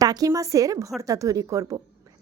টাকি মাছের ভর্তা তৈরি করব।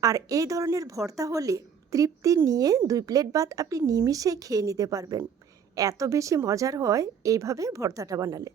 আর এই ধরনের ভর্তা হলে তৃপ্তি নিয়ে দুই প্লেট ভাত আপনি নিমিষেই খেয়ে নিতে পারবেন। এত বেশি মজার হয় এইভাবে ভর্তাটা বানালে।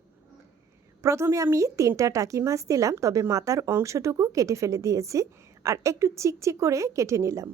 প্রথমে আমি তিনটা টাকি মাছ দিলাম তবে মাথার অংশটুকু কেটে ফেলে দিয়েছি আর একটু চিকচিক করে কেটে নিলাম।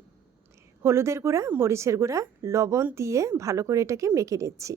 হলুদের গুঁড়া, মরিচের গুঁড়া, লবণ দিয়ে ভালো করে এটাকে মেখে নিচ্ছি।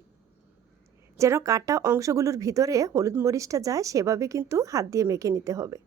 যেন কাটা অংশগুলোর ভিতরে হলুদ মরিচটা যায়, সেভাবে কিন্তু হাত দিয়ে মেখে নিতে হবে।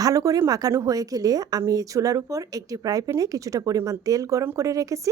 ভালো করে মাখানো হয়ে গেলে আমি চুলার উপর একটি ফ্রাই প্যানে কিছুটা পরিমাণ তেল গরম করে রেখেছি।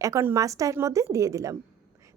এখন মাছটা এর মধ্যে দিয়ে দিলাম।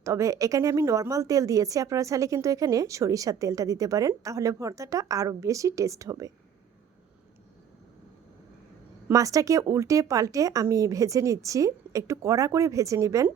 তবে এখানে আমি নর্মাল তেল দিয়েছি, আপনারা চাইলে কিন্তু এখানে সরিষার তেলটা দিতে পারেন, তাহলে ভর্তাটা আরও বেশি টেস্ট হবে। মাছটাকে উল্টে পাল্টে আমি ভেজে নিচ্ছি, একটু কড়া করে ভেজে নেবেন।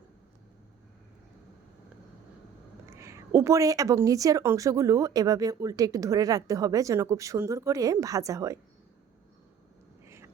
উপরে এবং নিচের অংশগুলো এভাবে উল্টে একটু ধরে রাখতে হবে যেন খুব সুন্দর করে ভাজা হয়।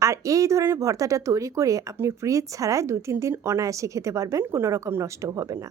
আর এই ধরনের ভর্তাটা তৈরি করে আপনি ফ্রিজ ছাড়াই দুই তিন দিন অনায়াসে খেতে পারবেন, কোনো রকম নষ্ট হবে না।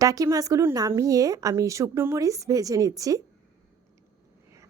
টাকি মাছগুলো নামিয়ে আমি শুকনো মরিচ ভেজে নিচ্ছি।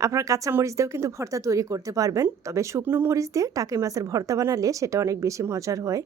আপনার কাঁচা মরিচ দিয়েও কিন্তু ভর্তা তৈরি করতে পারবেন, তবে শুকনো মরিচ দিয়ে টাকি মাছের ভর্তা বানালে সেটা অনেক বেশি মজার হয়।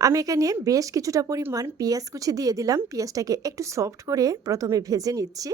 আমি এখানে বেশ কিছুটা পরিমাণ পেঁয়াজ কুচি দিয়ে দিলাম। পেঁয়াজটাকে একটু সফট করে প্রথমে ভেজে নিচ্ছি।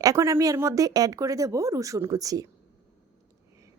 এখন আমি এর মধ্যে অ্যাড করে দেব রসুন কুচি।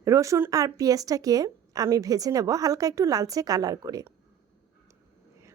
রসুন আর পেঁয়াজটাকে আমি ভেজে নেব হালকা একটু লালচে কালার করে।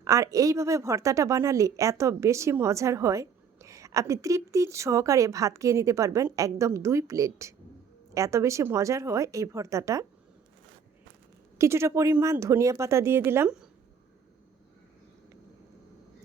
আর এইভাবে ভর্তাটা বানালে এত বেশি মজার হয়। আপনি তৃপ্তির সহকারে ভাত খেয়ে নিতে পারবেন একদম দুই প্লেট এত বেশি মজার হয় এই ভর্তাটা। কিছুটা পরিমাণ ধনিয়া পাতা দিয়ে দিলাম।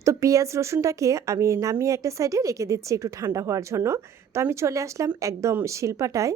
তো পেঁয়াজ রসুনটাকে আমি নামিয়ে একটা সাইডে রেখে দিচ্ছি একটু ঠান্ডা হওয়ার জন্য। তো আমি চলে আসলাম একদম শিল্পাটায়।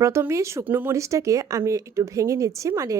প্রথমে শুকনো মরিচটাকে আমি একটু ভেঙে নিচ্ছি মানে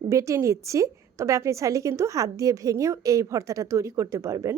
বেটে নিচ্ছি। তবে আপনি চাইলে কিন্তু হাত দিয়ে ভেঙেও এই ভর্তাটা তৈরি করতে পারবেন।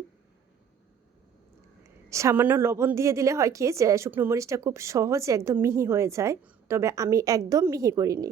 সামান্য লবণ দিয়ে দিলে হয় কি যে শুকনো মরিচটা খুব সহজে একদম মিহি হয়ে যায়। তবে আমি একদম মিহি করিনি।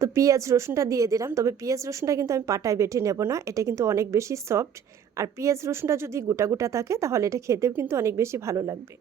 তো পেঁয়াজ রসুনটা দিয়ে দিলাম, তবে পেঁয়াজ রসুনটা কিন্তু আমি পাটায় বেটে নেব না, এটা কিন্তু অনেক বেশি সফট আর পেঁয়াজ রসুনটা যদি গোটা গোটা থাকে, তাহলে এটা খেতেও কিন্তু অনেক বেশি ভালো লাগবে।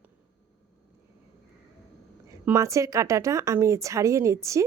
মাছের কাটাটা আমি ছাড়িয়ে নিচ্ছি।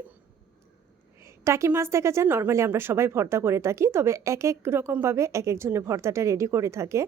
টাকি মাছ দেখা যায় নর্মালি আমরা সবাই ভর্তা করে থাকি, তবে এক এক রকমভাবে এক একজনের ভর্তাটা রেডি করে থাকে।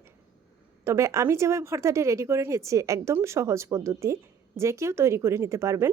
তবে আমি যেভাবে ভর্তাটা রেডি করে নিচ্ছি, একদম সহজ পদ্ধতি। যে কেউ তৈরি করে নিতে পারবেন।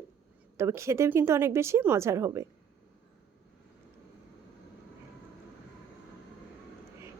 তবে খেতেও কিন্তু অনেক বেশি মজার হবে।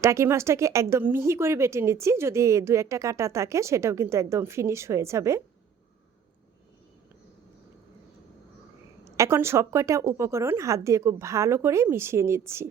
টাকি মাছটাকে একদম মিহি করে বেটে নিচ্ছি। যদি দু একটা কাটা থাকে, সেটাও কিন্তু একদম ফিনিশ হয়ে যাবে। এখন সব কয়টা উপকরণ হাত দিয়ে খুব ভালো করে মিশিয়ে নিচ্ছি।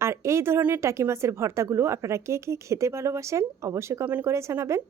আর এই ধরনের টাকি মাছের ভর্তাগুলো আপনারা কে কে খেতে ভালোবাসেন, অবশ্যই কমেন্ট করে জানাবেন।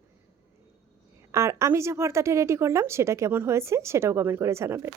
আর আমি যে ভর্তাটা রেডি করলাম, সেটা কেমন হয়েছে সেটাও কমেন্ট করে জানাবেন।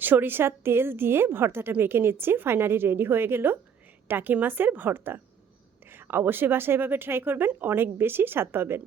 সরিষার তেল দিয়ে ভর্তাটা মেখে নিচ্ছি ফাইনালি রেডি হয়ে গেল টাকি মাছের ভর্তা। অবশ্যই বাসায় এভাবে ট্রাই করবেন, অনেক বেশি স্বাদ পাবেন।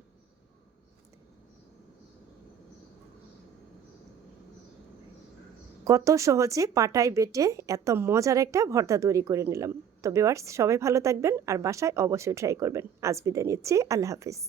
কত সহজে পাটায় বেটে এত মজার একটা ভর্তা তৈরি করে নিলাম। তো বিওয়ার্স সবাই ভালো থাকবেন আর বাসায় অবশ্যই ট্রাই করবেন। আজ বিদায় নিচ্ছি, আল্লাহ হাফিজ।